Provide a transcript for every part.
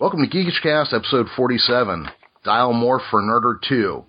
Welcome to Geekish Cast, episode 47, Dial Morph for Nerder 2,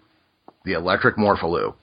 the Electric Morphaloo.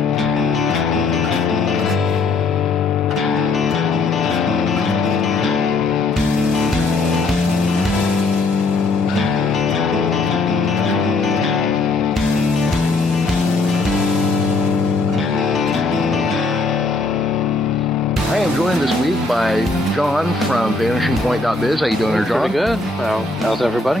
John VanishingPoint.biz. How you doing there, John? Pretty good. Well, how's everybody?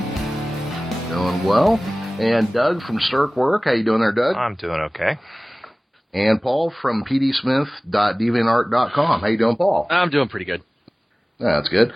Doing well. And Doug from Stirk Work. How you doing there, Doug? I'm doing okay. And Paul from pdsmith.deviantart.com. How you doing, Paul? I'm doing pretty good. That's good.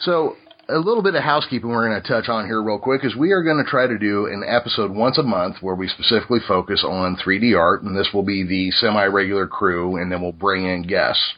So, a little bit of housekeeping we're going to touch on here real quick is we are going to try to do an episode once a month where we specifically focus on 3D art, and this will be the semi-regular crew, and then we'll bring in guests.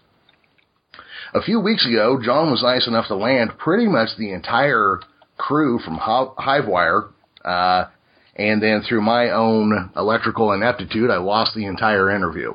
A few weeks ago, John was nice enough to land pretty much the entire crew from Hi- Hivewire, uh, and then through my own electrical ineptitude, I lost the entire interview.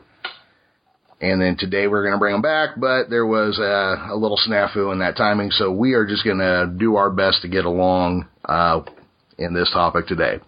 And then today we're going to bring them back, but there was a, a little snafu in that timing, so we are just going to do our best to get along uh, in this topic today.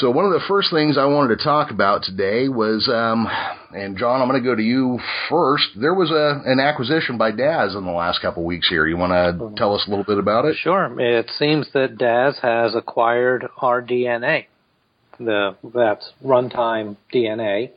So one of the first things I wanted to talk about today was, um, and John, I'm going to go to you first. There was a an acquisition by Daz in the last couple of weeks here. You want to tell us a little bit about it? Sure. It seems that Daz has acquired RDNA, the that's runtime DNA.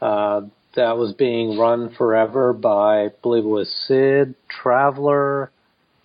Uh, that was being run forever by, I believe it was Sid Traveler,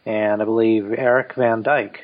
and I believe Eric Van Dyke,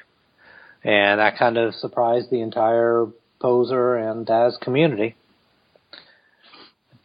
and that kind of surprised the entire Poser and Daz community.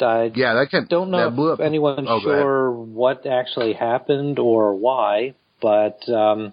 I Yeah, that can don't know blew if up. anyone's Oh, sure what actually happened or why, but um,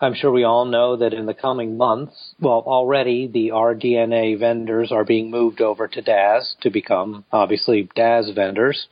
I'm sure we all know that in the coming months, well, already the RDNA vendors are being moved over to DAZ to become obviously DAZ vendors.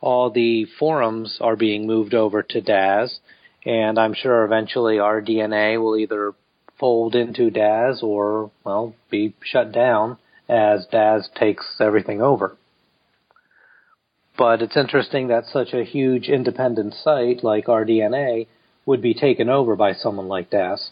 All the forums are being moved over to DAZ, and I'm sure eventually RDNA will either fold into DAZ or, well, be shut down as DAZ takes everything over but it's interesting that such a huge independent site like RDNA would be taken over by someone like DAZ.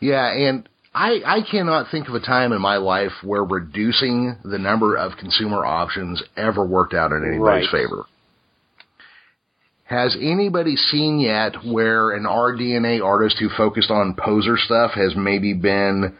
Yeah, and I I cannot think of a time in my life where reducing the number of consumer options ever worked out in anybody's Right. favor. Has anybody seen yet where an RDNA artist who focused on poser stuff has maybe been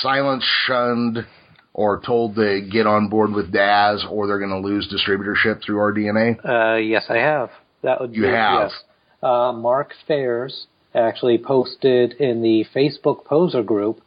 silenced, shunned, or told to get on board with Daz, or they're going to lose distributorship through RDNA? Uh, yes, I have. That would You be, have? Yes. Uh, Mark Fairs actually posted in the Facebook Poser group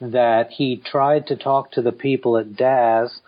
that he tried to talk to the people at DAZ.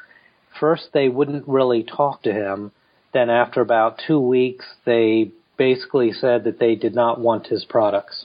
First, they wouldn't really talk to him. Then, after about two weeks, they basically said that they did not want his products.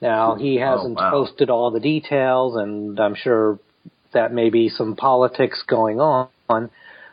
Now, he oh, hasn't Oh, wow. posted all the details, and I'm sure that may be some politics going on.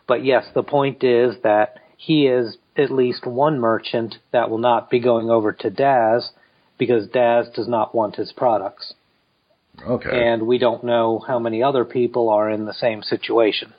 But yes, the point is that he is at least one merchant that will not be going over to Daz because Daz does not want his products. Okay, And we don't know how many other people are in the same situation.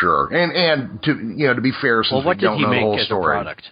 Sure. And and to you know to be fair, since Well, what we did don't he know the make whole as a story, product?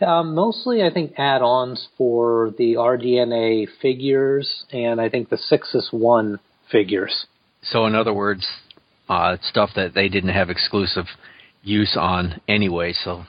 Um, mostly, I think add-ons for the RDNA figures and I think the Sixus1 figures. So, in other words, uh, stuff that they didn't have exclusive use on anyway. So,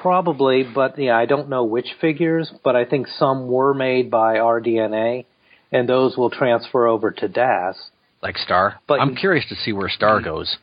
Probably, but yeah, I don't know which figures, but I think some were made by RDNA, and those will transfer over to DAZ. like Star. But I'm you- curious to see where Star goes.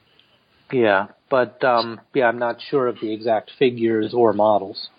Yeah, but um, yeah, I'm not sure of the exact figures or models.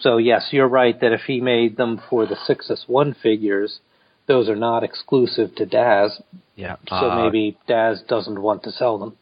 So yes, you're right that if he made them for the Sixus1 figures, those are not exclusive to Daz. Yeah. So uh, maybe Daz doesn't want to sell them.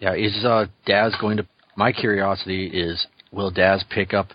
Yeah. Is uh, Daz going to? My curiosity is, will Daz pick up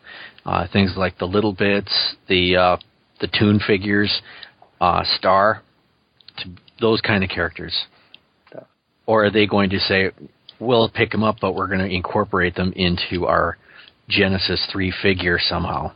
uh, things like the little bits, the uh, the Toon figures, uh, Star, to those kind of characters, or are they going to say, we'll pick them up, but we're going to incorporate them into our Genesis three figure somehow?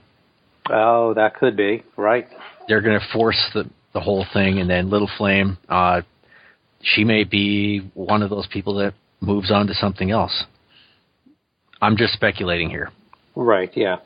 Oh, that could be right. they're going to force the the whole thing, and then Little Flame, uh, she may be one of those people that moves on to something else. I'm just speculating here. Right. Yeah.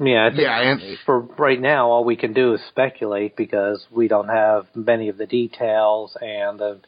Yeah, I think Yeah, and for right now, all we can do is speculate because we don't have many of the details, and the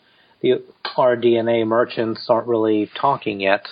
the RDNA merchants aren't really talking yet.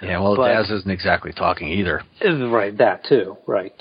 Yeah, well, But- Daz isn't exactly talking either. Right, that too. Right.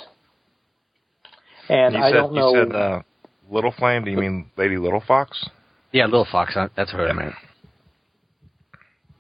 And you I said, don't know. You said uh, Little Flame. Do you mean Lady Little Fox? Yeah, Little Fox. uh, That's what I meant.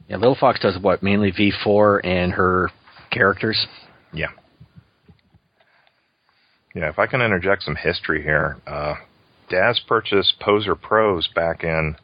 Yeah, Little Fox does what? Mainly V4 and her characters. Yeah. Yeah, if I can interject some history here, uh, Daz purchased Poser Pros back in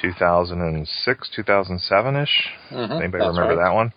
2006, 2007 ish. Mhm, Anybody remember right. that one?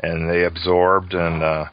And they absorbed and uh,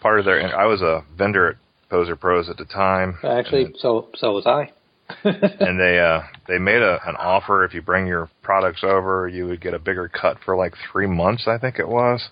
part of their. I was a vendor at Poser Pros at the time. Actually, and, so so was I. and they uh, they made a, an offer if you bring your products over, you would get a bigger cut for like three months, I think it was.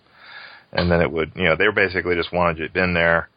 And then it would, you know, they were basically just wanted you in there,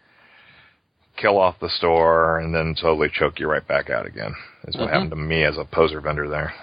kill off the store, and then totally choke you right back out again. Is what Mhm. happened to me as a poser vendor there.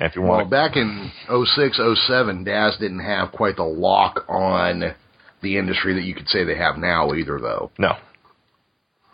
And if you well, back in 06, 07, Daz didn't have quite the lock on the industry that you could say they have now either, though. no,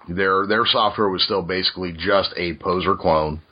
Their their software was still basically just a poser clone,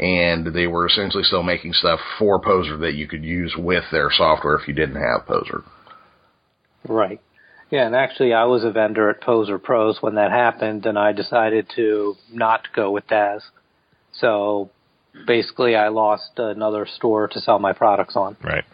and they were essentially still making stuff for poser that you could use with their software if you didn't have poser. Right. Yeah, and actually, I was a vendor at Poser Pros when that happened, and I decided to not go with Daz. So basically, I lost another store to sell my products on. right?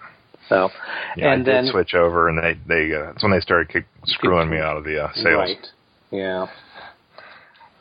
So, Yeah, and I then did switch over, and they they uh, that's when they started kick, screwing me out of the uh, sales. right, yeah.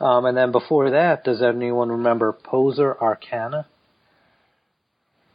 Um, and then before that, does anyone remember Poser Arcana?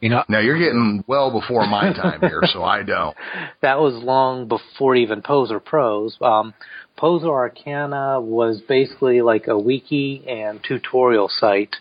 You know, Now you're getting well before my time here, so I don't. That was long before even Poser Pros. Um, Poser Arcana was basically like a wiki and tutorial site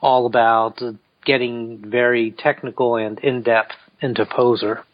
all about getting very technical and in depth into Poser.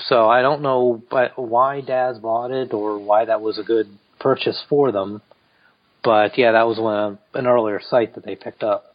So I don't know why Daz bought it or why that was a good purchase for them. But yeah, that was one, an earlier site that they picked up.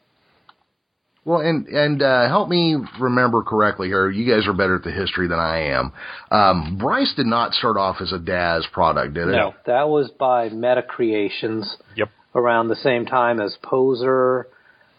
Well, and and uh, help me remember correctly here. You guys are better at the history than I am. Um, Bryce did not start off as a Daz product, did it? No, that was by MetaCreations. Yep. Around the same time as Poser,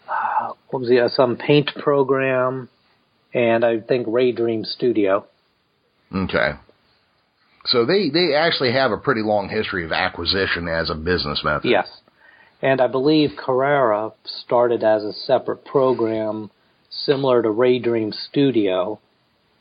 uh, what was the uh, some paint program, and I think Ray Dream Studio. Okay. So they they actually have a pretty long history of acquisition as a business method. Yes, and I believe Carrara started as a separate program similar to Ray Dream Studio,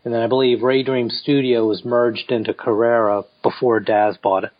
and then I believe Ray Dream Studio was merged into Carrara before Daz bought it.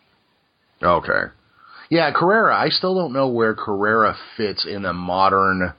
Okay. Yeah, Carrara. I still don't know where Carrara fits in a modern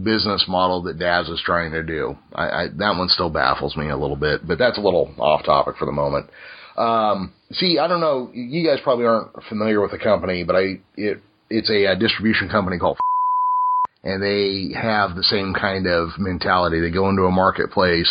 business model that Daz is trying to do. I, I that one still baffles me a little bit, but that's a little off topic for the moment. Um, see, I don't know. You guys probably aren't familiar with the company, but I it it's a, uh distribution company called, and they have the same kind of mentality. They go into a marketplace,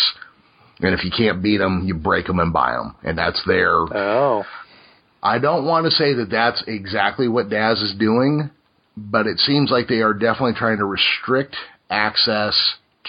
and if you can't beat them, you break them and buy them, and that's their Oh, I don't want to say that that's exactly what Daz is doing, but it seems like they are definitely trying to restrict access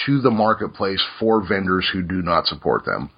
to the marketplace for vendors who do not support them.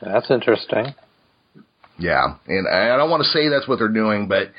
that's interesting. Yeah, and I don't want to say that's what they're doing, but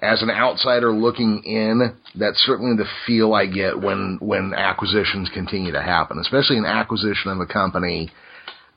as an outsider looking in, that's certainly the feel I get when when acquisitions continue to happen, especially an acquisition of a company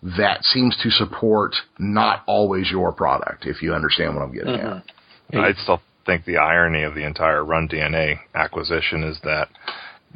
that seems to support not always your product, if you understand what I'm getting at. I still think the irony of the entire Run DNA acquisition is that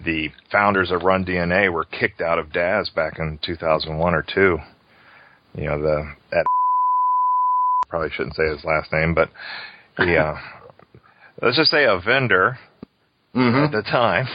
the founders of Run DNA were kicked out of Daz back in 2001 or two. You know, the that probably shouldn't say his last name, but yeah, let's just say a vendor Mm-hmm. at the time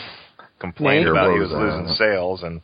complained Name? about he was losing out. sales and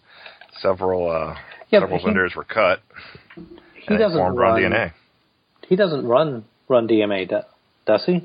several uh, Yeah, several he- vendors were cut. He doesn't formed run. Run DNA. He doesn't run Run DMA, does he?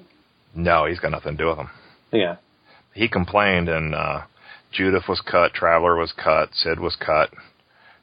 No, he's got nothing to do with them. Yeah. he complained and uh Judith was cut, Traveler was cut, Sid was cut.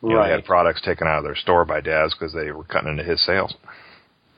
You know, they had products taken out of their store by Daz because they were cutting into his sales.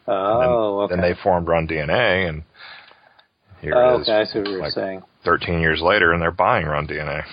oh, then, okay. then they formed Run DNA, and here oh, it is. okay, I see what you're saying. 13 years later, and they're buying Run DNA.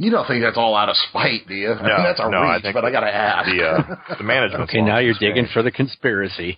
You don't think that's all out of spite, do you? I No, mean, that's a no, I reach, think but I got to ask. The uh, the management. Okay, now you're digging for the conspiracy.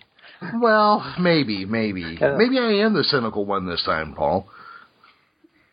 well, maybe, maybe, Yeah. maybe I am the cynical one this time, Paul.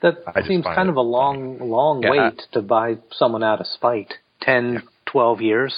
That I seems kind it of a long, long Yeah. wait to buy someone out of spite. Ten, twelve years.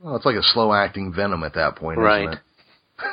Well, it's like a slow acting venom at that point, Right. isn't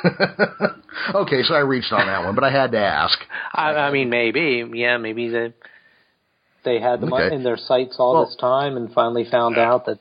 it? okay, so I reached on that one, but I had to ask. I, I mean, maybe, yeah, maybe they they had them Okay. in their sights all Well- this time and finally found out that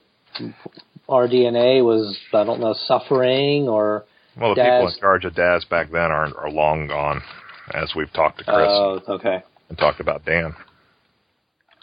RDNA was, I don't know, suffering or. Well, the people in charge of Daz back then are are long gone, as we've talked to Chris Oh, okay. and talked about Dan.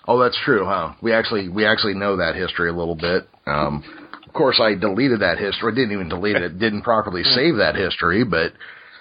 Oh, that's true, huh? We actually we actually know that history a little bit. Um, of course, I deleted that history. I didn't even delete it. Didn't properly save that history, but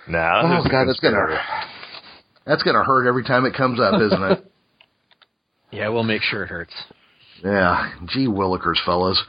Nah, oh there's god, that's gonna that's gonna hurt every time it comes up, isn't it? Yeah, we'll make sure it hurts. Yeah, gee willikers, fellas.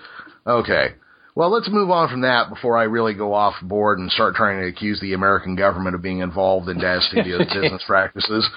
Okay. Well, let's move on from that before I really go off board and start trying to accuse the American government of being involved in Daz Studios' business practices.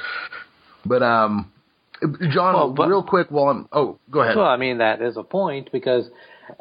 But, um, John, Well, but- real quick while I'm, oh, go ahead. Well, I mean, that is a point because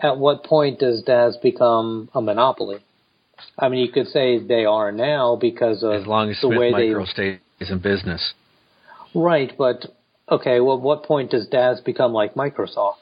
at what point does Daz become a monopoly? I mean, you could say they are now because of As long as the Smith way they Micro stays in business. Right, but okay, well, what point does DAZ become like Microsoft?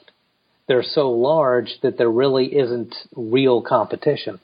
They're so large that there really isn't real competition.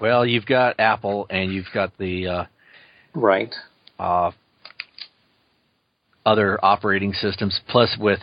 Well, you've got Apple and you've got the uh, Right. uh, other operating systems. Plus, with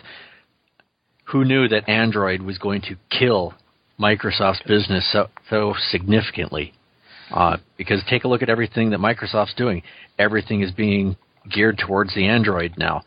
who knew that Android was going to kill Microsoft's business so, so significantly? Uh, because take a look at everything that Microsoft's doing. Everything is being geared towards the Android now.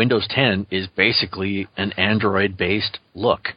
Windows 10 is basically an Android-based look.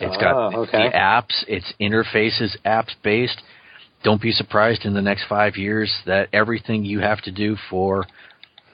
It's got Oh, okay. the apps, its interfaces apps based. Don't be surprised in the next five years that everything you have to do for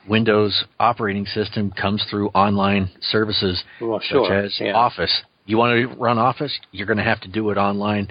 Windows operating system comes through online services Well, sure. such as yeah. Office. You want to run Office? You're going to have to do it online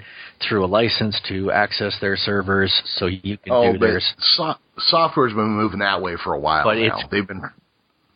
through a license to access their servers so you can oh, do but theirs. so- software's been moving that way for a while But now. it's- They've been,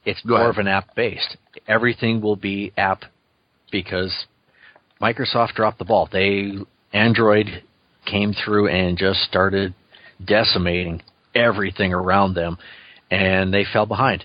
It's Go more ahead. of an app based. Everything will be app because Microsoft dropped the ball. They Android came through and just started decimating everything around them and they fell behind.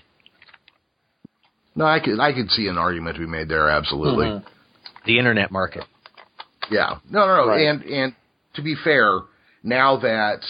no, I could, I could see an argument to be made there, absolutely. Mhm. The internet market. Yeah. No, no, no. Right. And and to be fair, now that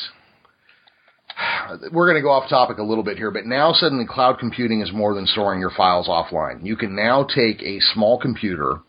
we're going to go off topic a little bit here, but now suddenly cloud computing is more than storing your files offline. You can now take a small computer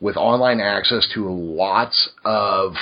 with online access to lots of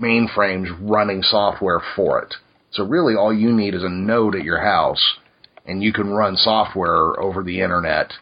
mainframes running software for it. So really all you need is a node at your house and you can run software over the internet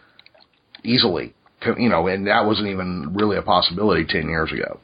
easily. You know, and that wasn't even really a possibility 10 years ago.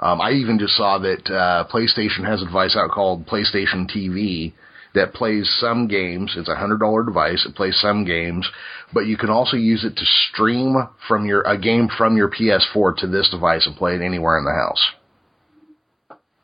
Um, I even just saw that uh, PlayStation has a device out called PlayStation TV that plays some games. It's a hundred dollar device. It plays some games, but you can also use it to stream from your a game from your PS4 to this device and play it anywhere in the house.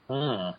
Hmm.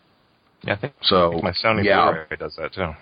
Yeah, I think So my Sony yeah, Blu-ray does that too.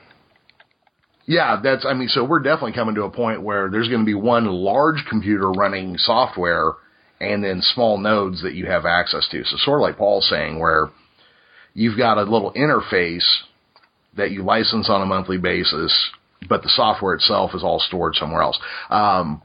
yeah, that's. I mean, so we're definitely coming to a point where there's going to be one large computer running software, and then small nodes that you have access to. So sort of like Paul's saying, where you've got a little interface that you license on a monthly basis, but the software itself is all stored somewhere else. Um,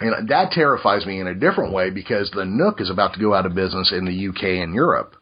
and that terrifies me in a different way because the Nook is about to go out of business in the UK and Europe.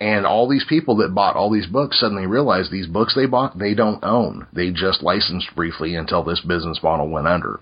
And all these people that bought all these books suddenly realize these books they bought, they don't own. They just licensed briefly until this business model went under.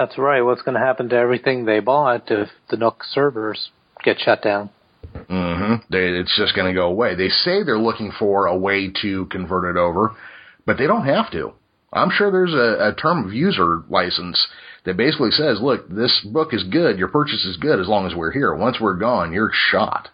That's right. What's going to happen to everything they bought if the Nook servers get shut down? Mm-hmm. They, it's just going to go away. They say they're looking for a way to convert it over, but they don't have to. I'm sure there's a, a term of user license that basically says, look, this book is good, your purchase is good as long as we're here. Once we're gone, you're shot.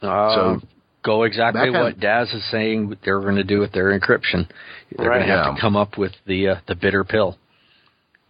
Uh, So- go exactly what of- Daz is saying they're going to do with their encryption. They're Right. going to have Yeah. to come up with the uh, the bitter pill,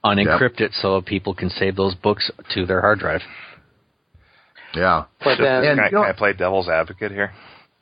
unencrypt it so people can save those books to their hard drive. Yeah. But then, And Can I, can I play devil's advocate here?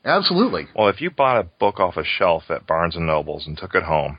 Absolutely. Well, if you bought a book off a shelf at Barnes and Nobles and took it home,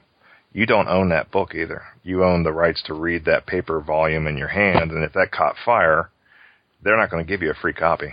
you don't own that book either. You own the rights to read that paper volume in your hand, and if that caught fire, they're not going to give you a free copy.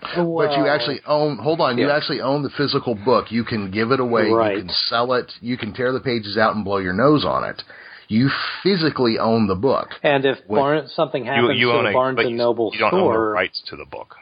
but you actually own. Hold on, you actually own the physical book. You can give it away. Right. You can sell it. You can tear the pages out and blow your nose on it. You physically own the book. And if What- Barn, something happens you to own a, Barnes but and you, Noble you don't own the rights to the book.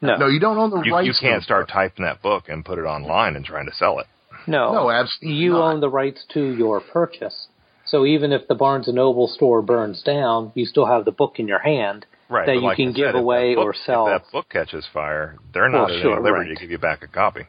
no, No, you don't own the You, rights. you can't the start book. typing that book and put it online and trying to sell it. no, No, absolutely You not. own the rights to your purchase. So even if the Barnes and Noble store burns down, you still have the book in your hand Right. that you like can I give said, away book, or sell. If that book catches fire, they're not Well, at sure, any liberty right. to give you back a copy.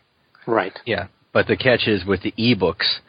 Right. Yeah, but the catch is with the ebooks,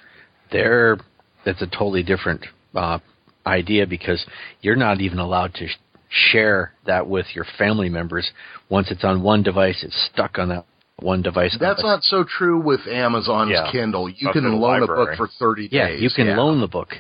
they're that's a totally different uh, idea because you're not even allowed to sh- share that with your family members. Once it's on one device, it's stuck on that one device. That's not so true with Amazon's Yeah. Kindle. You Up can to the loan a book for thirty yeah, days. you can yeah. loan the book,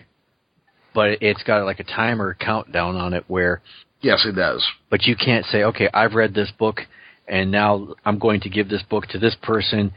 but it's got like a timer countdown on it where, Yes, it does. but you can't say, okay, I've read this book, and now I'm going to give this book to this person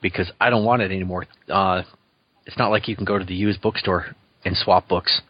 because I don't want it anymore. Uh, it's not like you can go to the used bookstore and swap books.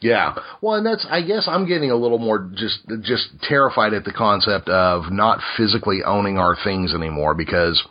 Yeah. Well, and that's I guess I'm getting a little more just just terrified at the concept of not physically owning our things anymore because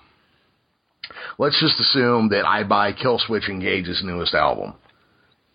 let's just assume that I buy Killswitch Engage's newest album.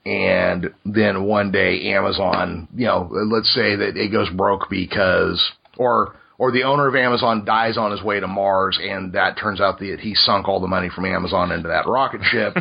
And then one day Amazon, you know, let's say that it goes broke because or or the owner of Amazon dies on his way to Mars and that turns out that he sunk all the money from Amazon into that rocket ship.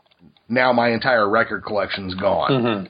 now my entire record collection's gone. Mhm.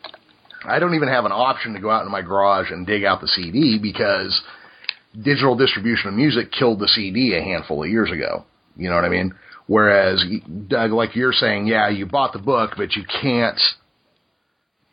I don't even have an option to go out into my garage and dig out the CD because digital distribution of music killed the CD a handful of years ago. You know what I mean? Whereas, Doug, like you're saying, yeah, you bought the book, but you can't,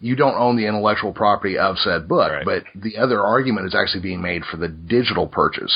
you don't own the intellectual property of said book. Right. But the other argument is actually being made for the digital purchase.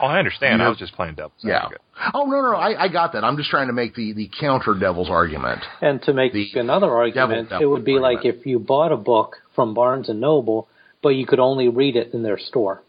Oh, I understand. You I was just playing devil's Yeah. advocate. Oh, no, no, I, I got that. I'm just trying to make the, the counter devil's argument. And to make The another argument, devil it would be like if you bought a book from Barnes and Noble, but you could only read it in their store.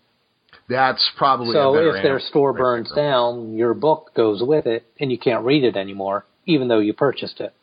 That's probably So better if their store burns there. down, your book goes with it, and you can't read it anymore, even though you purchased it.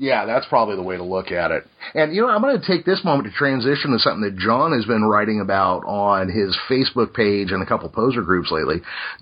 Yeah, that's probably the way to look at it. And you know, I'm going to take this moment to transition to something that John has been writing about on his Facebook page and a couple poser groups lately.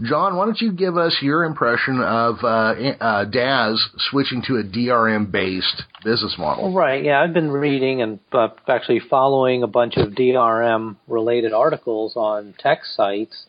John, why don't you give us your impression of uh, uh, Daz switching to a DRM based business model? Right. Yeah, I've been reading and uh, actually following a bunch of DRM related articles on tech sites,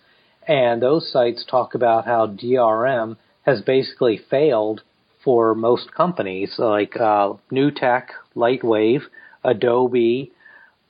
and those sites talk about how DRM has basically failed for most companies like uh, NewTek, Lightwave, Adobe,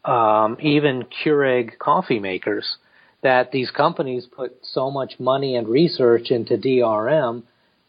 um, even Keurig coffee makers. That these companies put so much money and research into DRM,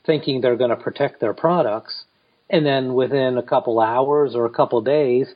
thinking they're going to protect their products, and then within a couple hours or a couple days,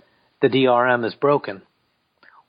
the DRM is broken.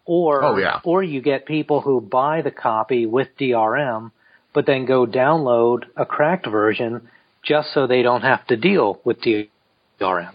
Or Oh, yeah. or you get people who buy the copy with DRM, but then go download a cracked version just so they don't have to deal with DRM.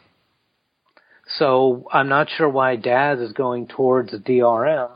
So I'm not sure why Daz is going towards DRM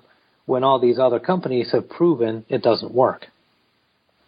when all these other companies have proven it doesn't work.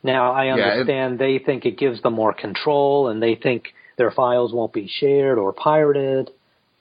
Now I Yeah, it- understand they think it gives them more control and they think their files won't be shared or pirated,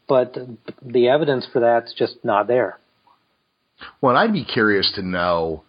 but the evidence for that's just not there. Well, I'd be curious to know,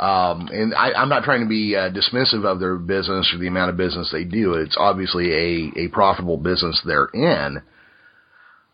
um, and I, I'm not trying to be uh, dismissive of their business or the amount of business they do. It's obviously a, a profitable business they're in.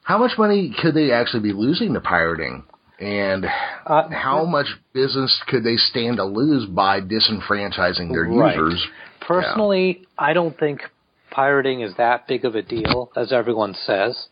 How much money could they actually be losing to pirating? And Uh, how much business could they stand to lose by disenfranchising their Right. users? Personally, I don't think pirating is that big of a deal as everyone says.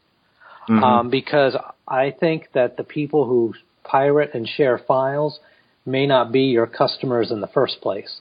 Mhm. um, because I think that the people who pirate and share files may not be your customers in the first place.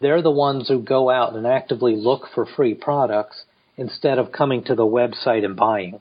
They're the ones who go out and actively look for free products instead of coming to the website and buying.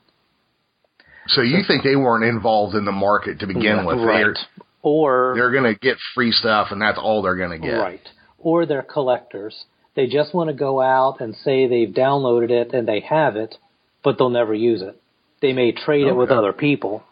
so you think they weren't involved in the market to begin with? right. They're, Or they're going to get free stuff, and that's all they're going to get. Right. Or they're collectors. They just want to go out and say they've downloaded it and they have it, but they'll never use it. They may trade it with other people.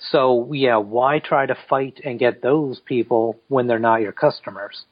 So, yeah, why try to fight and get those people when they're not your customers?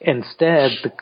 Instead, the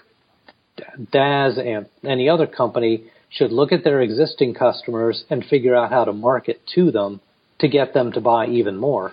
DAZ and any other company should look at their existing customers and figure out how to market to them to get them to buy even more.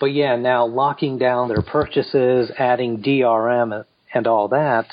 But yeah, now locking down their purchases, adding DRM and all that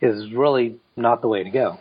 is really not the way to go.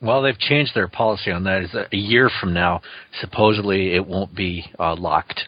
Well, they've changed their policy on that. Is a year from now, supposedly it won't be uh, locked.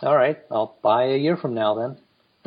All right, I'll buy a year from now then.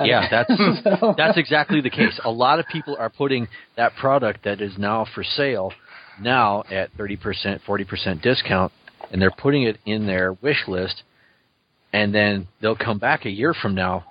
Yeah, that's that's exactly the case. A lot of people are putting that product that is now for sale now at 30%, 40% discount and they're putting it in their wish list and then they'll come back a year from now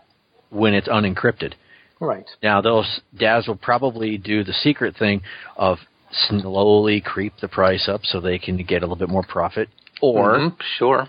when it's unencrypted. Right. Now those DAZ will probably do the secret thing of slowly creep the price up so they can get a little bit more profit or mm-hmm, sure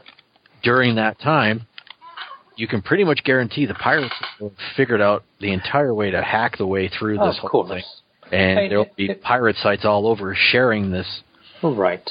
during that time you can pretty much guarantee the pirates have figured out the entire way to hack the way through this of whole course. thing. And Hey, there'll be it- pirate sites all over sharing this. Right.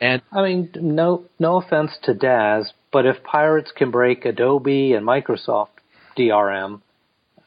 And I mean, no no offense to DAZ, but if pirates can break Adobe and Microsoft DRM,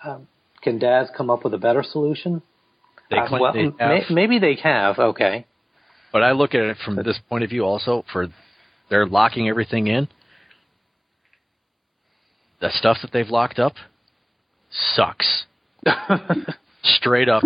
um, can DAZ come up with a better solution? they Uh, well, they may- maybe they have. Okay. but I look at it from this point of view also for they're locking everything in. The stuff that they've locked up sucks. Straight up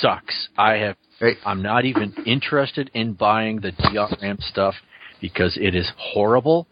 sucks. I have. I'm not even interested in buying the DRM stuff because it is horrible.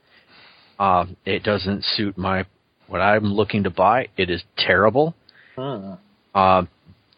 Um, it doesn't suit my what I'm looking to buy. It is terrible. Hmm. Um,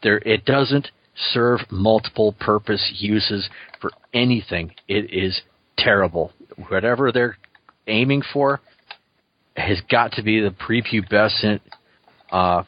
there, it doesn't serve multiple purpose uses for anything. It is terrible. Whatever they're aiming for has got to be the prepubescent. Uh,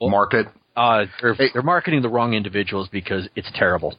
Market. uh, they're, Hey. they're marketing the wrong individuals because it's terrible.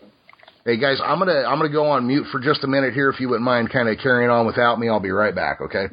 Hey guys, I'm gonna I'm gonna go on mute for just a minute here. If you wouldn't mind, kind of carrying on without me, I'll be right back. Okay.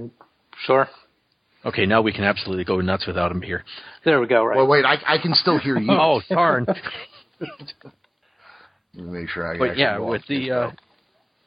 Sure. Okay, now we can absolutely go nuts without him here. There we go. Right. Well, wait, I I can still hear you. Oh, darn. Let me Make sure I. But actually yeah, with the uh,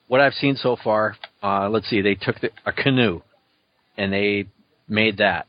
what I've seen so far, uh, let's see, they took the, a canoe and they made that.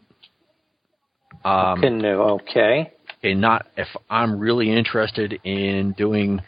Um, Canoe. Okay. okay, not if I'm really interested in doing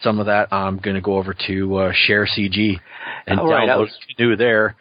some of that, I'm going to go over to uh, ShareCG and Oh, right, download was- Canoe there,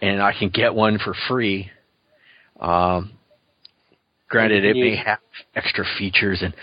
and I can get one for free. Um, granted, it may have extra features and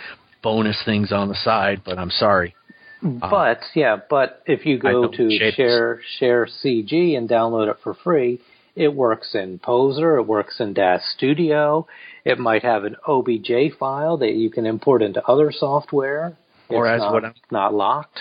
bonus things on the side, but I'm sorry. But yeah, but if you go to share ShareCG and download it for free, it works in Poser, it works in DAZ Studio. It might have an OBJ file that you can import into other software. Or It's as not, what I'm- not locked.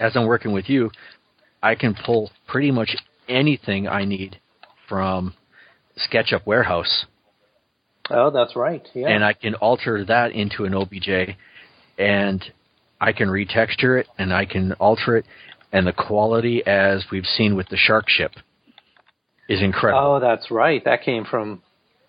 as I'm working with you, I can pull pretty much anything I need from SketchUp Warehouse, Oh, that's right. Yeah. and I can alter that into an OBJ, and I can retexture it, and I can alter it, and the quality, as we've seen with the Shark Ship, is incredible. Oh, that's right. That came from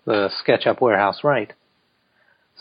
the SketchUp warehouse, right?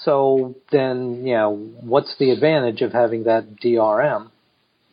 So then, yeah, what's the advantage of having that DRM?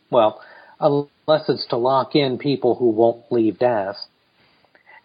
Well, unless it's to lock in people who won't leave DAZ.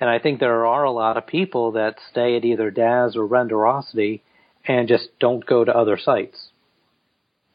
And I think there are a lot of people that stay at either DAZ or Renderosity and just don't go to other sites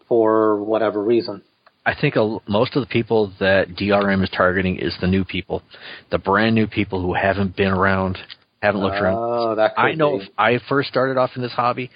for whatever reason. I think a, most of the people that DRM is targeting is the new people, the brand new people who haven't been around, haven't looked around. Oh, that I know be. if I first started off in this hobby,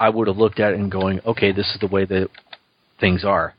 I would have looked at it and going, okay, this is the way that things are.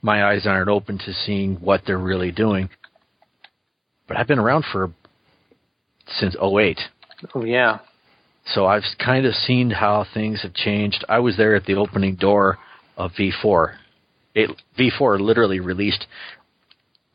My eyes aren't open to seeing what they're really doing. But I've been around for since '08, Oh, yeah. so I've kind of seen how things have changed. I was there at the opening door of V4. It V4 literally released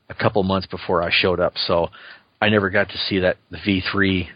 a couple months before I showed up, so I never got to see that the V3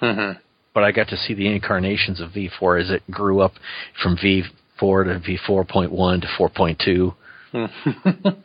hmm but I got to see the incarnations of V4 as it grew up from V4 to V4.1 to 4.2.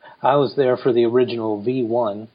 I was there for the original V1.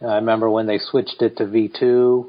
I remember when they switched it to V2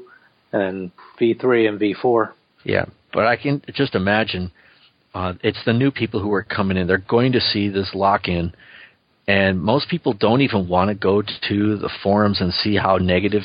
and V3 and V4. Yeah, but I can just imagine uh, it's the new people who are coming in. They're going to see this lock in, and most people don't even want to go to the forums and see how negative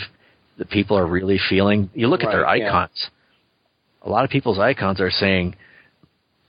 the people are really feeling. You look at their Right, yeah. icons. A lot of people's icons are saying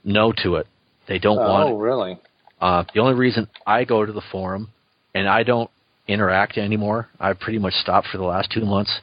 no to it. They don't oh, want it. really? Uh, the only reason I go to the forum and I don't interact anymore, I pretty much stopped for the last two months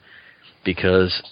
because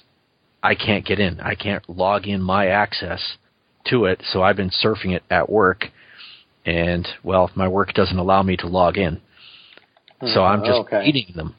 I can't get in. I can't log in my access to it, so I've been surfing it at work, and well, my work doesn't allow me to log in. So I'm just okay. reading them.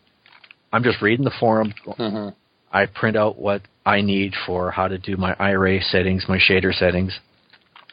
I'm just reading the forum. hmm I print out what I need for how to do my Iray settings, my shader settings,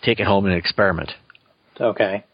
take it home and experiment. Okay.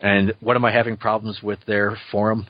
And what am I having problems with their forum?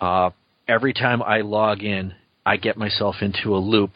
Uh, every time I log in, I get myself into a loop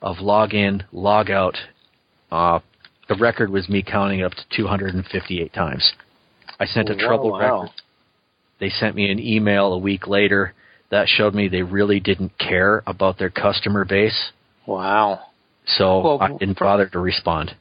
of log in, log out. Uh, the record was me counting up to 258 times. I sent a Whoa, trouble wow. record. They sent me an email a week later that showed me they really didn't care about their customer base. Wow. So Well, I didn't bother to respond.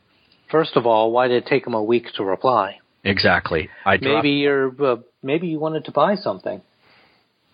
First of all, why did it take them a week to reply? Exactly. I dropped, Maybe you're uh, maybe you wanted to buy something.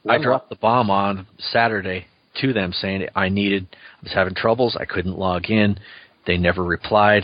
I dropped the bomb on Saturday to them saying I needed I was having troubles, I couldn't log in. They never replied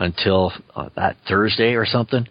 until uh, that Thursday or something.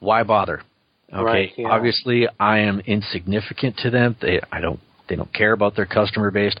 Why bother? Okay, Right, yeah. obviously I am insignificant to them. They I don't they don't care about their customer base.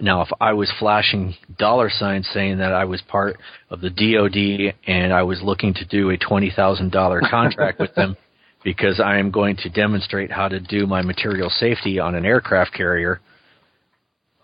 Now if I was flashing dollar signs saying that I was part of the DoD and I was looking to do a $20,000 contract with them because I am going to demonstrate how to do my material safety on an aircraft carrier,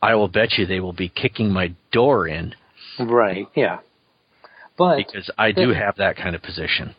I will bet you they will be kicking my door in Right. Yeah. But because I do have that kind of position.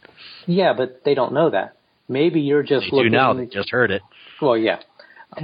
yeah, but they don't know that. Maybe you're just They do now. They just heard it. Well, yeah.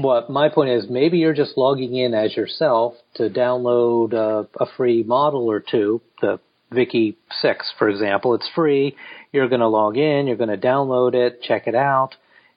But my point is, maybe you're just logging in as yourself to download uh, a free model or two, the Vicky 6, for example. It's free. You're going to log in, you're going to download it, check it out,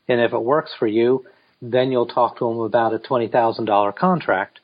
and if it works for you, then you'll talk to them about a $20,000 contract.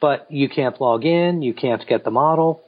But you can't log in, you can't get the model.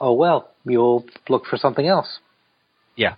Oh well, you'll look for something else. Yeah.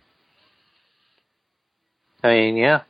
I mean, yeah.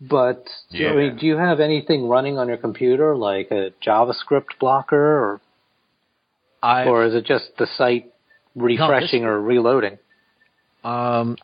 But I mean, do you have anything running on your computer, like a JavaScript blocker, or I or is it just the site refreshing or reloading? um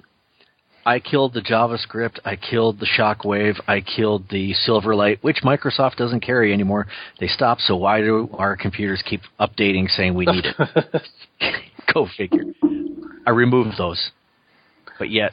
I killed the JavaScript, I killed the Shockwave, I killed the Silverlight, which Microsoft doesn't carry anymore. They stopped, so why do our computers keep updating saying we need it? Go figure. I removed those. But yet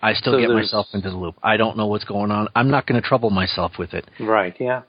I still So get myself into the loop. I don't know what's going on. I'm not going to trouble myself with it right. Yeah.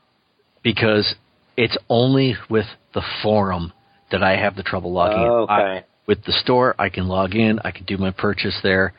because it's only with the forum that I have the trouble logging in. Okay. I- with the store, I can log in, I can do my purchase there,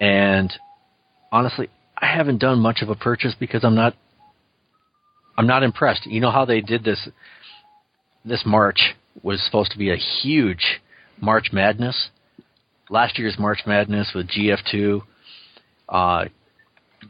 and honestly, I haven't done much of a purchase because I'm not I'm not impressed. You know how they did this this March was supposed to be a huge March Madness. Last year's March Madness with GF2 uh,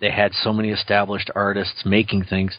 they had so many established artists making things.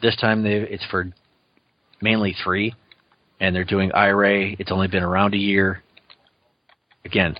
This time they it's for mainly 3 and they're doing Iray. It's only been around a year. Again,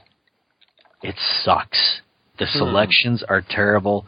it sucks. The hmm. selections are terrible.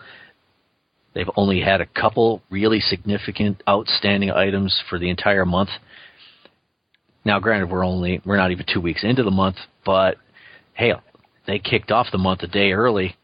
They've only had a couple really significant outstanding items for the entire month. Now, granted, we're only we're not even two weeks into the month, but hey, they kicked off the month a day early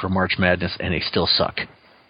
for March Madness, and they still suck.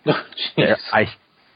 They're- I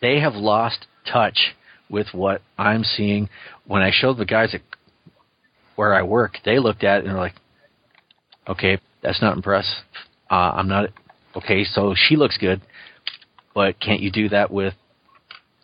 they have lost touch with what I'm seeing. When I showed the guys at where I work, they looked at it and were like, "Okay, that's not impressive. Uh, I'm not okay. So she looks good, but can't you do that with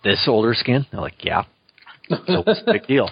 this older skin?" They're like, "Yeah." So what's the big deal?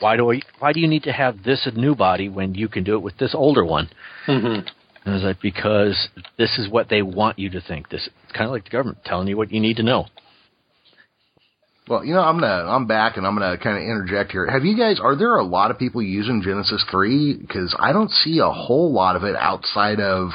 Why do I? Why do you need to have this new body when you can do it with this older one? Mhm. And I was like, because this is what they want you to think. This it's kind of like the government telling you what you need to know. Well, you know, I'm gonna I'm back and I'm gonna kind of interject here. Have you guys? Are there a lot of people using Genesis three? Because I don't see a whole lot of it outside of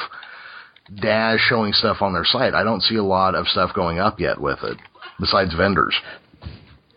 Daz showing stuff on their site. I don't see a lot of stuff going up yet with it, besides vendors.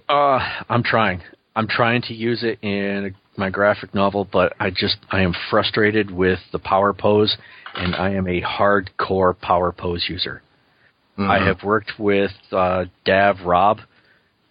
Uh, I'm trying. I'm trying to use it in my graphic novel, but I just I am frustrated with the power pose, and I am a hardcore power pose user. I Mhm. have worked with uh, Dav Rob,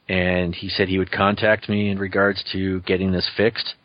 and he said he would contact me in regards to getting this fixed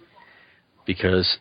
because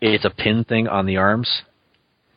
it's a pin thing on the arms.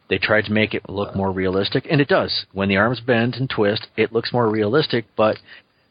They tried to make it look more realistic, and it does. When the arms bend and twist, it looks more realistic, but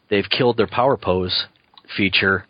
they've killed their power pose feature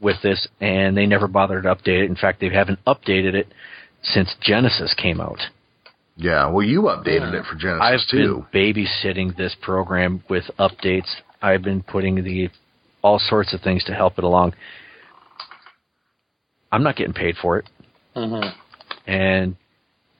with this, and they never bothered to update it. In fact, they haven't updated it since Genesis came out. Yeah, well, you updated it for Genesis I've too. been babysitting this program with updates. I've been putting the all sorts of things to help it along. I'm not getting paid for it, hmm and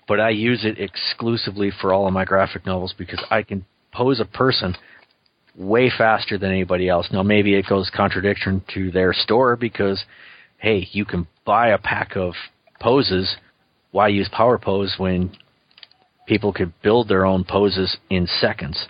but I use it exclusively for all of my graphic novels because I can pose a person way faster than anybody else. Now maybe it goes contradiction to their store because hey, you can buy a pack of poses. Why use Power Pose when people could build their own poses in seconds?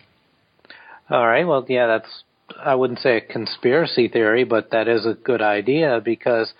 All right. Well, yeah, that's I wouldn't say a conspiracy theory, but that is a good idea because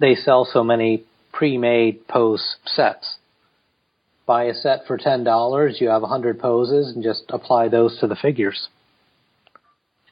they sell so many pre-made pose sets. Buy a set for ten dollars. You have a hundred poses, and just apply those to the figures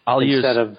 I'll use instead of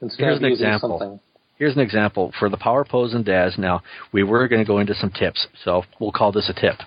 instead Here's of an using example. something. here's an example for the power pose and Daz. Now we were going to go into some tips, so we'll call this a tip.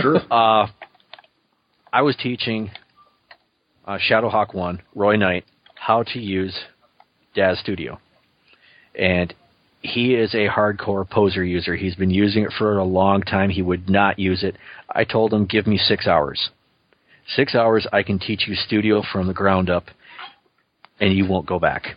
Sure. Uh, I was teaching uh, Shadowhawk One, Roy Knight, how to use Daz Studio, and he is a hardcore poser user. He's been using it for a long time. He would not use it. I told him, "Give me six hours. Six hours, I can teach you Studio from the ground up, and you won't go back."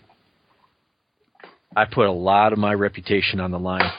I put a lot of my reputation on the line,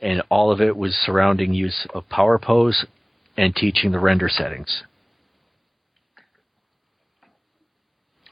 and all of it was surrounding use of Power Pose and teaching the render settings.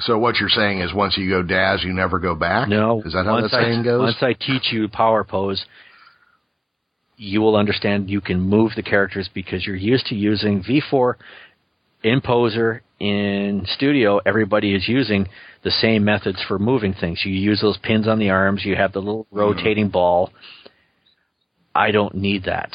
So what you're saying is, once you go Daz, you never go back. No, is that how once that saying I, goes? Once I teach you Power Pose, you will understand you can move the characters because you're used to using V4 in Poser in Studio. Everybody is using the same methods for moving things. You use those pins on the arms. You have the little Mm-hmm. rotating ball. I don't need that.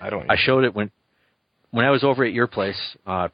I don't. I showed it when when I was over at your place, uh,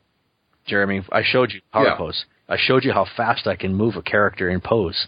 Jeremy. I showed you Power Yeah. Pose. I showed you how fast I can move a character in pose.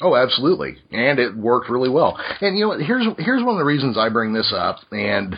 Oh, absolutely, and it worked really well. And you know, here's here's one of the reasons I bring this up. And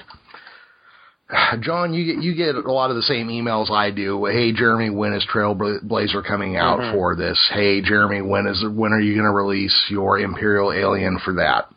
John, you get you get a lot of the same emails I do. Hey, Jeremy, when is Trailblazer coming out mm-hmm. for this? Hey, Jeremy, when is when are you going to release your Imperial Alien for that?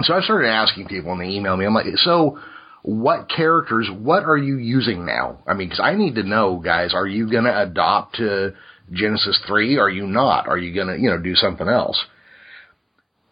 So I started asking people, and they email me. I'm like, so what characters? What are you using now? I mean, because I need to know, guys. Are you going to adopt to Genesis three? Are you not? Are you going to you know do something else?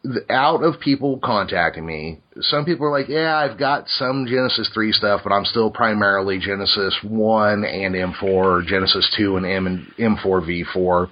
The- Out of people contacting me, some people are like, "Yeah, I've got some Genesis three stuff, but I'm still primarily Genesis one and M4, or Genesis two and M and M4 V4."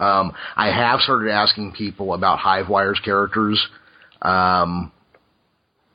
Um, I have started asking people about Hivewire's characters. Um,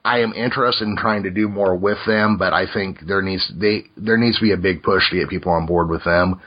I am interested in trying to do more with them, but I think there needs they there needs to be a big push to get people on board with them.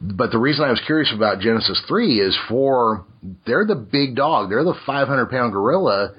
But the reason I was curious about Genesis three is for they're the big dog, they're the 500 pound gorilla,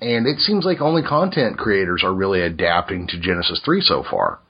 and it seems like only content creators are really adapting to Genesis three so far.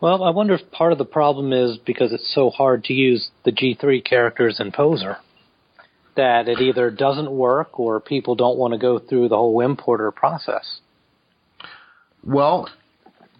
Well, I wonder if part of the problem is because it's so hard to use the G3 characters in Poser that it either doesn't work or people don't want to go through the whole importer process. Well,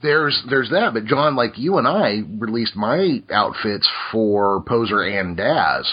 there's there's that, but John, like you and I released my outfits for Poser and Daz,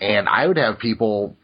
and I would have people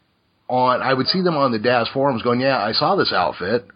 on. I would see them on the Daz forums going, "Yeah, I saw this outfit,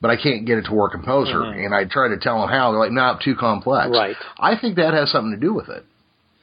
but I can't get it to work in Poser." Mm-hmm. And I'd try to tell them how. They're like, "No, too complex." Right. I think that has something to do with it.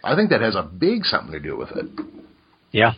I think that has a big something to do with it. Yeah.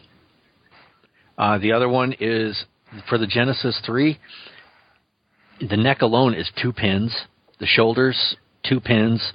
Uh, the other one is for the Genesis 3. The neck alone is two pins. The shoulders, two pins.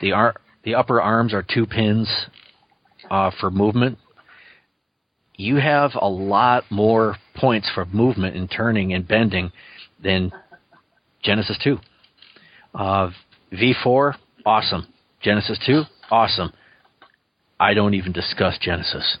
The ar- the upper arms are two pins uh, for movement. You have a lot more points for movement and turning and bending than Genesis 2. Uh, V4, awesome. Genesis 2, awesome. I don't even discuss Genesis.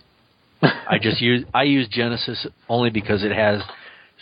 I just use I use Genesis only because it has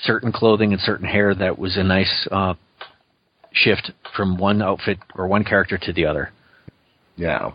certain clothing and certain hair that was a nice uh, shift from one outfit or one character to the other. Yeah.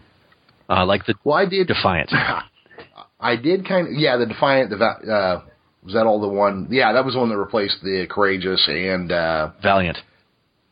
Uh, like the Well, I did. Defiant. I did kind of, yeah, the Defiant, the uh, Was that all the one? Yeah, that was the one that replaced the Courageous and uh, Valiant.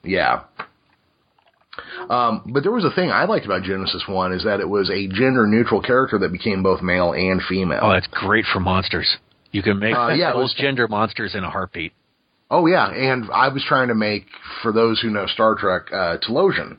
Yeah. Um, but there was a thing I liked about Genesis One is that it was a gender neutral character that became both male and female. Oh, that's great for monsters. You can make Uh, yeah, was- gender monsters in a heartbeat. Oh yeah, and I was trying to make for those who know Star Trek, uh, Talosian,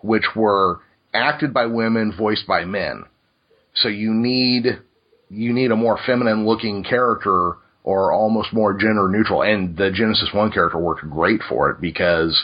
which were acted by women, voiced by men. So you need you need a more feminine looking character or almost more gender neutral. And the Genesis One character worked great for it because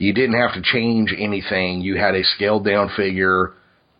you didn't have to change anything. You had a scaled down figure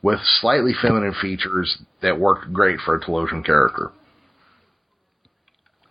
with slightly feminine features that worked great for a Talosian character.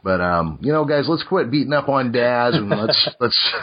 But um, you know, guys, let's quit beating up on Daz and let's let's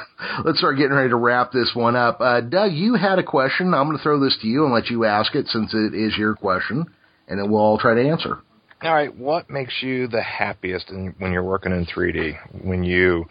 let's start getting ready to wrap this one up. Uh, Doug, you had a question. I'm going to throw this to you and let you ask it since it is your question, and then we'll all try to answer. All right, what makes you the happiest in, when you're working in 3D? When you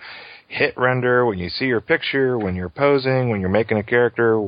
hit render, when you see your picture, when you're posing, when you're making a character,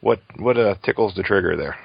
what what uh, tickles the trigger there?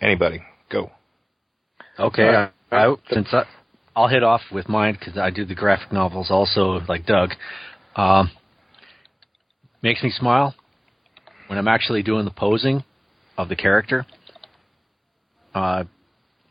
Anybody, go. Okay, All right. I, I, since I, I'll hit off with mine because I do the graphic novels also, like Doug. Um, makes me smile when I'm actually doing the posing of the character. Uh,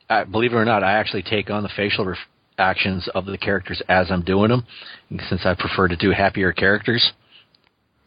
I, believe it or not, I actually take on the facial ref- actions of the characters as I'm doing them. And since I prefer to do happier characters,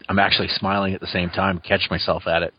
I'm actually smiling at the same time. Catch myself at it.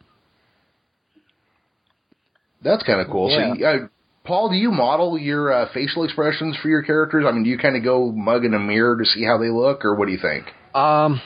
That's kind of cool. So, uh, Paul, do you model your uh, facial expressions for your characters? I mean, do you kind of go mug in a mirror to see how they look, or what do you think? Um,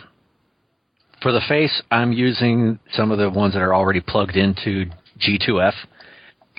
for the face, I'm using some of the ones that are already plugged into G2F.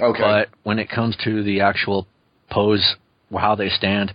Okay. But when it comes to the actual pose, how they stand,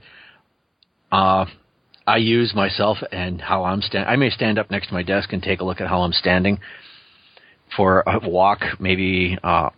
uh, I use myself and how I'm stand. I may stand up next to my desk and take a look at how I'm standing for a walk, maybe uh,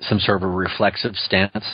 some sort of a reflexive stance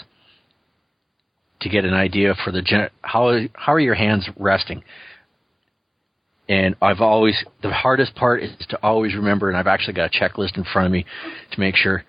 to get an idea for the gen- how how are your hands resting. And I've always the hardest part is to always remember, and I've actually got a checklist in front of me to make sure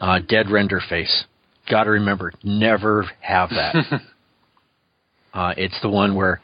uh, dead render face. Got to remember, never have that. uh, it's the one where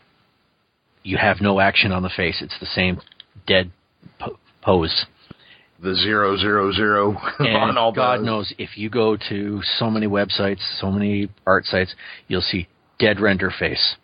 you have no action on the face. It's the same dead po- pose. the zero zero zero on And all God those. knows, if you go to so many websites, so many art sites, you'll see dead render face.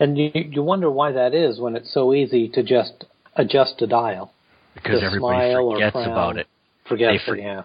And you you wonder why that is when it's so easy to just adjust a dial. Because To everybody forgets about it. Forget They for- it, yeah.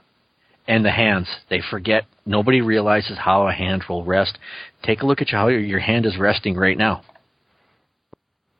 And the hands. They forget. Nobody realizes how a hand will rest. Take a look at how your, hand is resting right now.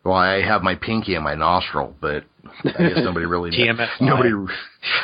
Well, I have my pinky in my nostril, but I guess nobody really nobody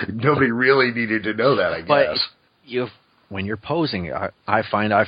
nobody really needed to know that. I But guess. you, when you're posing, I, I find I've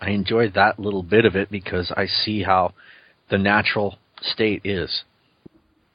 I enjoy that little bit of it because I see how the natural state is,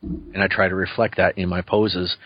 and I try to reflect that in my poses.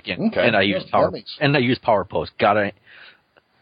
Again, Okay. and I Yeah, use that power makes- and I use power pose. Gotta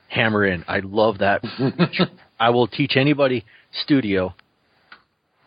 hammer in. I love that. I will teach anybody studio,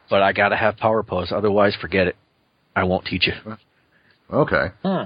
but I gotta have power pose. Otherwise, forget it. I won't teach you. Okay. Hmm.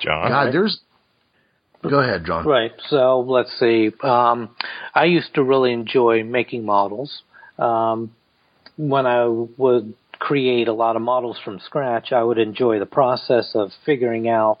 John. God, there's. Go ahead, John. Right. So let's see. Um, I used to really enjoy making models. Um, when I would create a lot of models from scratch, I would enjoy the process of figuring out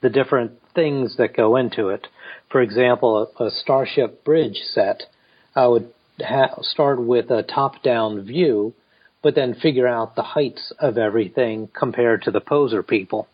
the different things that go into it. For example, a, a Starship Bridge set, I would ha- start with a top-down view, but then figure out the heights of everything compared to the poser people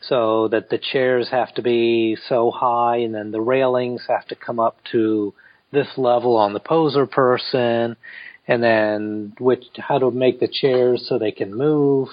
so that the chairs have to be so high and then the railings have to come up to this level on the poser person and then which how to make the chairs so they can move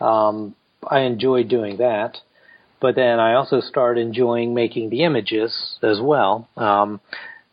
um, i enjoy doing that but then i also start enjoying making the images as well um,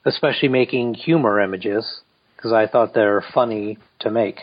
especially making humor images because i thought they're funny to make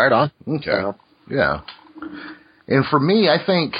Right on. Okay. So, Yeah. And for me, I think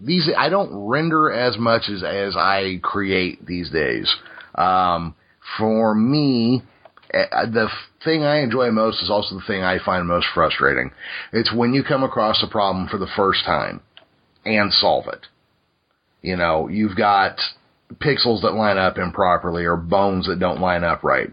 these I don't render as much as as I create these days. Um, for me, eh, the thing I enjoy most is also the thing I find most frustrating. It's when you come across a problem for the first time and solve it. You know, you've got pixels that line up improperly or bones that don't line up right.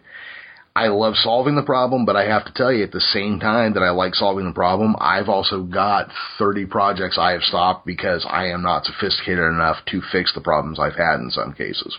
I love solving the problem, but I have to tell you at the same time that I like solving the problem, I've also got 30 projects I have stopped because I am not sophisticated enough to fix the problems I've had in some cases.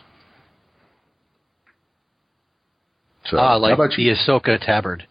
So, ah, like how about the you? Ahsoka tabard.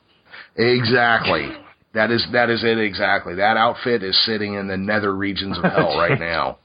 Exactly. That is that is it exactly. That outfit is sitting in the nether regions of hell right now.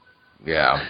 Yeah.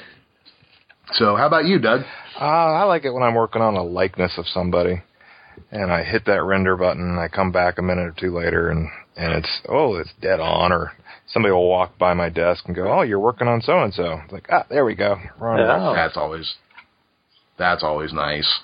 So, how about you, Doug? Uh, I like it when I'm working on a likeness of somebody, and I hit that render button, and I come back a minute or two later, and and it's oh, it's dead on, or somebody will walk by my desk and go, oh, you're working on so and so. Like ah, there we go. Yeah. That's always that's always nice.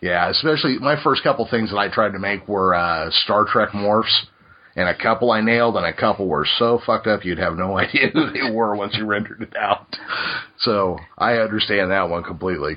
Yeah, especially my first couple things that I tried to make were uh, Star Trek morphs, and a couple I nailed, and a couple were so fucked up you'd have no idea who they were once you rendered it out. So I understand that one completely.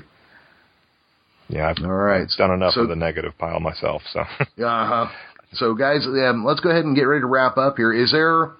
Yeah, I've, all right. done enough so, of the negative pile myself. So. uh huh. So guys, um, let's go ahead and get ready to wrap up here. Is there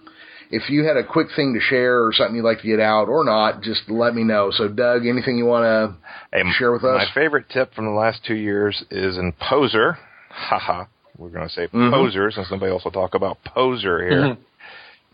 if you had a quick thing to share or something you'd like to get out or not, just let me know. So, Doug, anything you want to hey, share with us? My favorite tip from the last two years is in Poser. Haha. We're going to say mm-hmm. Poser since somebody else will talk about Poser here. Mm-hmm.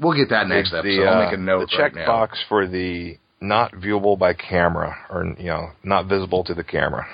We'll get that next episode. The, uh, I'll make a uh, note. The check right box for the not viewable by camera or you know not visible to the camera.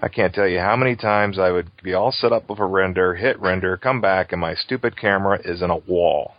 I can't tell you how many times I would be all set up with a render, hit render, come back, and my stupid camera is in a wall.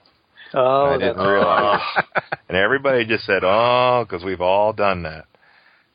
Oh, I didn't realize. and everybody just said, "Oh," because we've all done that.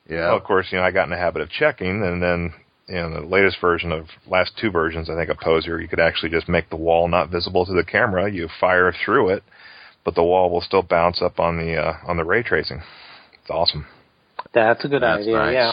Yeah. Well, of course, you know, I got in the habit of checking, and then in the latest version of last two versions, I think of Poser, you could actually just make the wall not visible to the camera. You fire through it, but the wall will still bounce up on the uh, on the ray tracing. It's awesome. That's a good That's idea. Nice. Yeah.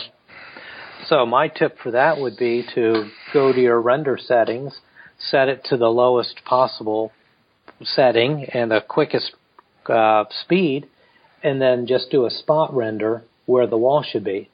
So my tip for that would be to go to your render settings, set it to the lowest possible setting and the quickest uh, speed, and then just do a spot render where the wall should be.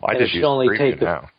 Well, I just use only take a,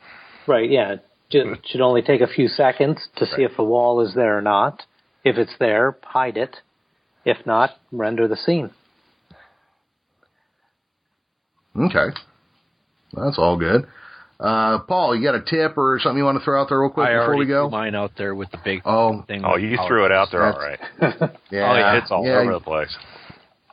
Right, yeah. It should only take a few seconds to right. see if the wall is there or not. If it's there, hide it. If not, render the scene. Okay. That's all good. Uh, Paul, you got a tip or something you want to throw out there real quick I before we go? Threw mine out there with the big oh, thing. Oh, you threw it out there, all right. yeah, oh, yeah, it's all yeah, over the place.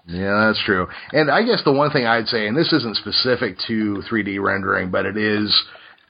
Yeah, that's true. And I guess the one thing I'd say, and this isn't specific to 3D rendering, but it is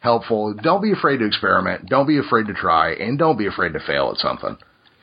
helpful. Don't be afraid to experiment. Don't be afraid to try, and don't be afraid to fail at something.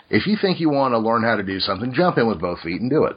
If you think you want to learn how to do something, jump in with both feet and do it.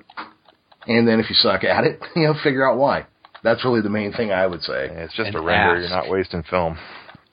And then if you suck at it, you know, figure out why. That's really the main thing I would say. It's just and a render. Ask. You're not wasting film.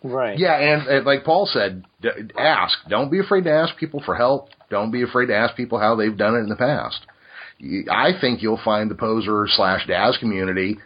Right. Yeah, and, and like Paul said, d- ask. Don't be afraid to ask people for help. Don't be afraid to ask people how they've done it in the past. I think you'll find the poser slash Daz community,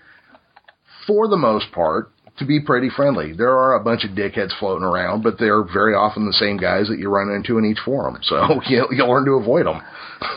for the most part, to be pretty friendly. There are a bunch of dickheads floating around, but they're very often the same guys that you run into in each forum. So you'll, you'll learn to avoid them.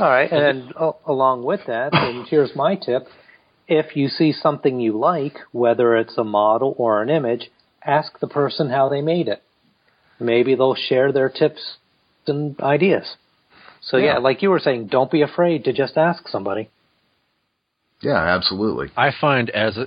All right, and then along with that, and here's my tip: if you see something you like, whether it's a model or an image, ask the person how they made it. Maybe they'll share their tips and ideas. So yeah, yeah like you were saying, don't be afraid to just ask somebody. Yeah, absolutely. I find as a,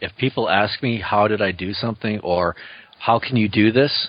if people ask me how did I do something or how can you do this,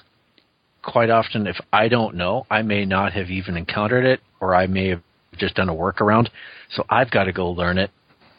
quite often if I don't know, I may not have even encountered it or I may have just done a workaround. So I've got to go learn it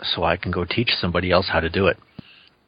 so I can go teach somebody else how to do it.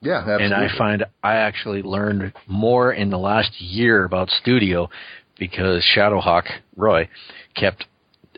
Yeah, absolutely. And I find I actually learned more in the last year about studio because Shadowhawk Roy kept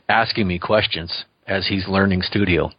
asking me questions as he's learning studio.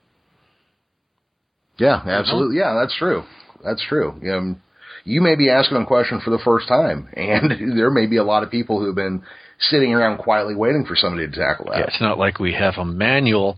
Yeah, absolutely. Yeah, that's true. That's true. Um, you may be asking a question for the first time, and there may be a lot of people who've been sitting around quietly waiting for somebody to tackle that. Yeah, it's not like we have a manual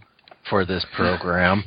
for this program.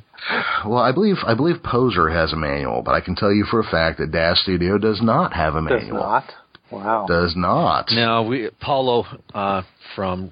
Well, I believe I believe Poser has a manual, but I can tell you for a fact that Daz Studio does not have a manual. Does not. Wow. Does not. No, we Paolo uh, from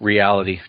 Reality,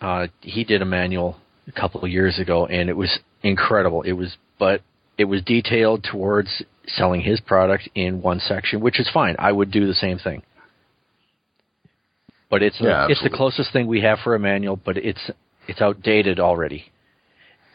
uh, he did a manual a couple of years ago, and it was incredible. It was, but it was detailed towards selling his product in one section, which is fine. I would do the same thing. But it's yeah, it's the closest thing we have for a manual, but it's it's outdated already.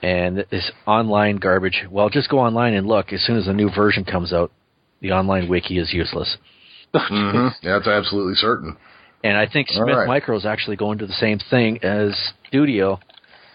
And this online garbage, well, just go online and look. As soon as a new version comes out, the online wiki is useless. hmm That's absolutely certain. And I think Smith right. Micro is actually going to the same thing as Studio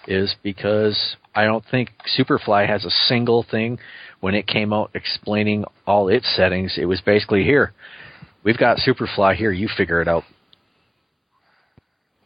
is because I don't think Superfly has a single thing when it came out explaining all its settings. It was basically here. We've got Superfly here, you figure it out.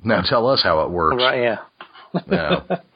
Now tell us how it works. Right, yeah. No.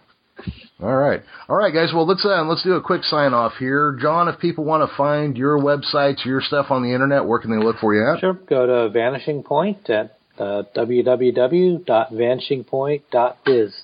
All right, all right, guys. Well, let's uh, let's do a quick sign off here, John. If people want to find your websites, your stuff on the internet, where can they look for you at? Sure. Go to Vanishing Point at uh, www.vanishingpoint.biz.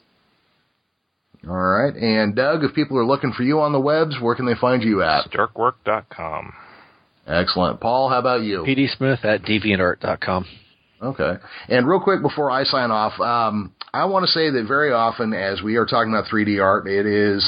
All right, and Doug, if people are looking for you on the webs, where can they find you at? Jerkwork.com. Excellent, Paul. How about you? PD Smith at deviantart.com. Okay. And real quick before I sign off, um, I want to say that very often as we are talking about 3D art, it is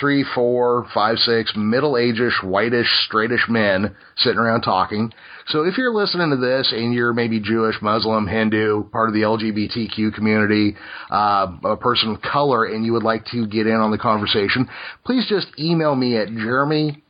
three, four, five, six middle-ageish, whitish, straightish men sitting around talking. So if you're listening to this and you're maybe Jewish, Muslim, Hindu, part of the LGBTQ community, uh, a person of color, and you would like to get in on the conversation, please just email me at Jeremy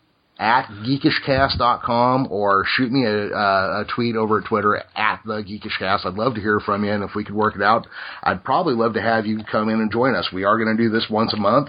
at geekishcast.com or shoot me a, a, tweet over at Twitter at the geekishcast. I'd love to hear from you, and if we could work it out, I'd probably love to have you come in and join us. We are going to do this once a month.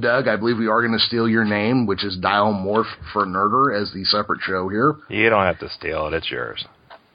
Doug, I believe we are going to steal your name, which is Dial Morph for Nerder, as the separate show here. You don't have to steal it. It's yours.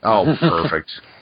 Oh, perfect.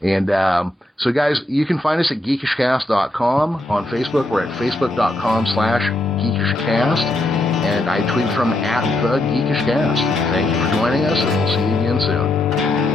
and um, so, guys, you can find us at geekishcast.com. On Facebook, we're at facebook.com slash geekishcast. And I tweet from at the geekishcast. Thank you for joining us, and we'll see you again soon.